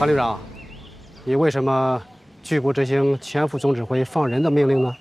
韩旅长，你为什么拒不执行前副总指挥放人的命令呢？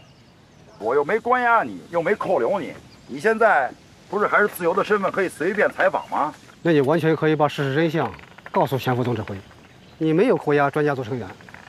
我又没关押你，又没扣留你，你现在不是还是自由的身份，可以随便采访吗？那你完全可以把事实真相告诉前副总指挥。你没有扣押专家组成员，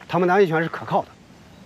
他们的安全是可靠的。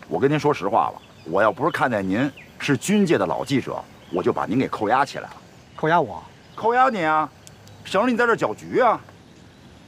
我跟您说实话吧，我要不是看在您是军界的老记者，我就把您给扣押起来了。扣押我？扣押你啊，省得你在这搅局啊。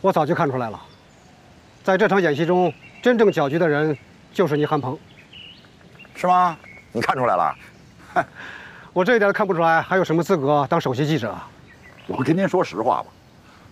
我早就看出来了，在这场演习中，真正搅局的人就是你韩鹏，是吗？你看出来了？我这一点都看不出来，还有什么资格当首席记者？我跟您说实话吧，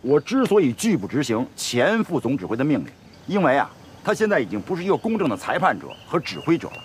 我之所以拒不执行前副总指挥的命令，因为啊，他现在已经不是一个公正的裁判者和指挥者了。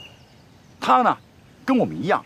他呢，跟我们一样，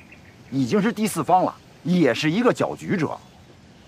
已经是第四方了，也是一个搅局者。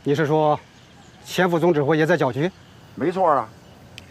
你是说，前副总指挥也在搅局？没错啊，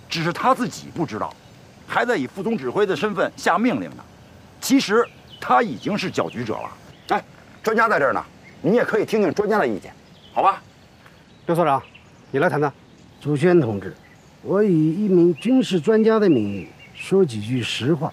只是他自己不知道，还在以副总指挥的身份下命令呢。其实他已经是搅局者了。哎，专家在这儿呢，你也可以听听专家的意见，好吧？刘所长，你来谈谈。祖轩同志，我以一名军事专家的名义说几句实话。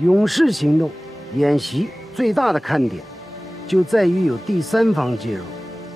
勇士行动演习最大的看点，就在于有第三方介入，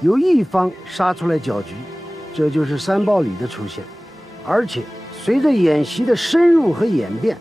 由一方杀出来搅局。这就是山豹里的出现，而且随着演习的深入和演变，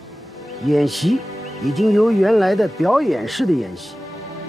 演习已经由原来的表演式的演习，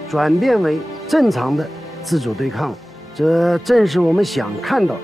转变为正常的自主对抗了。这正是我们想看到的，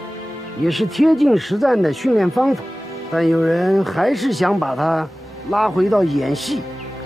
也是贴近实战的训练方法。但有人还是想把它拉回到演戏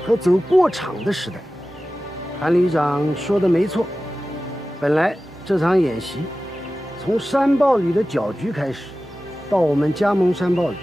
和走过场的时代。韩旅长说的没错，本来这场演习。从山豹旅的搅局开始，到我们加盟山豹旅，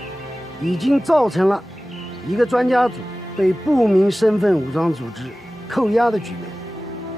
已经造成了一个专家组被不明身份武装组织扣押的局面，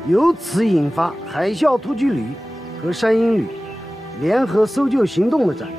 由此引发海啸突击旅和山鹰旅联合搜救行动的展开。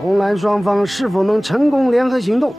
红蓝双方是否能成功联合行动，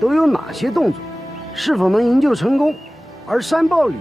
都有哪些动作，是否能营救成功，而山豹旅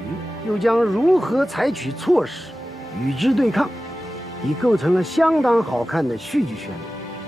又将如何采取措施与之对抗？已构成了相当好看的戏剧旋律。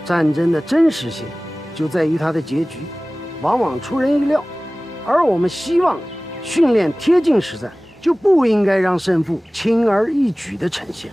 战争的真实性就在于它的结局，往往出人意料。而我们希望训练贴近实战，就不应该让胜负轻而易举地呈现。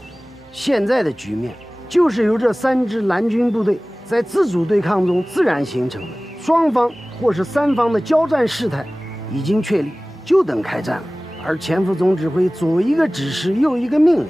现在的局面就是由这三支蓝军部队在自主对抗中自然形成的。双方或是三方的交战事态已经确立，就等开战了。而前副总指挥左一个指示，右一个命令。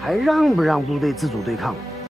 还让不让部队自主对抗？